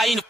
caindo.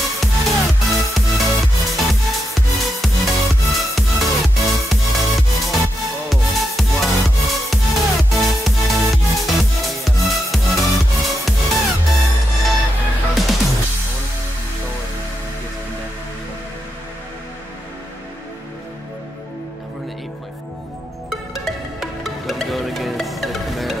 I'm going against the Camaro.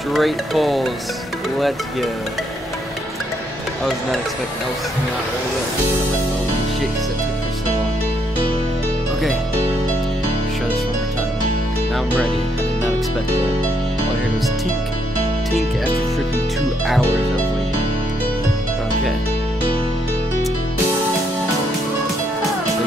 Straight pulls. Let's go. I was not expecting. I was not really my phone. Shit, because it took for so long. Okay. Show this one more time. Now I'm ready. I did not expect that.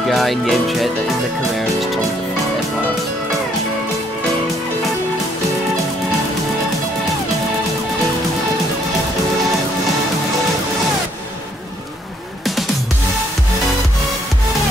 Guy in game chat that in the Camaro just told to.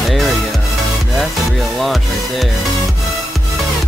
There we go. That's a real launch right there.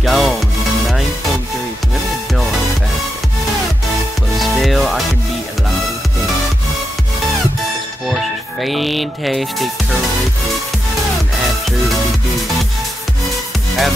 Gone. 9.3. So maybe I on faster. But still, I can beat a lot of things. This Porsche is fantastic,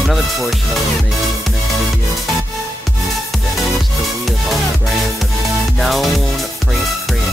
another portion of I will make in next video. That lifts the wheels off the ground of known print.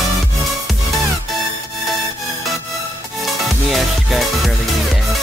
Let me ask you guys if you're ready to get ass.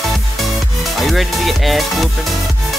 Are you ready to get ass whooping?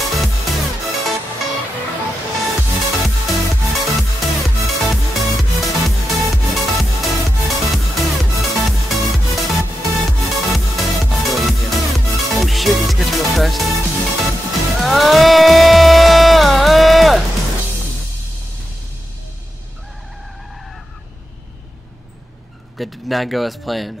That did not go as planned.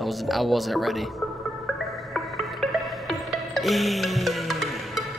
I wasn't I wasn't ready. Eh.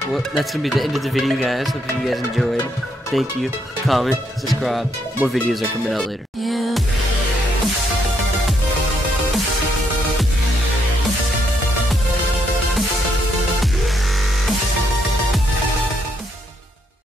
Well, that's gonna be the end of the video guys. Hope you guys enjoyed. Thank you. Comment, subscribe. More videos are coming out later.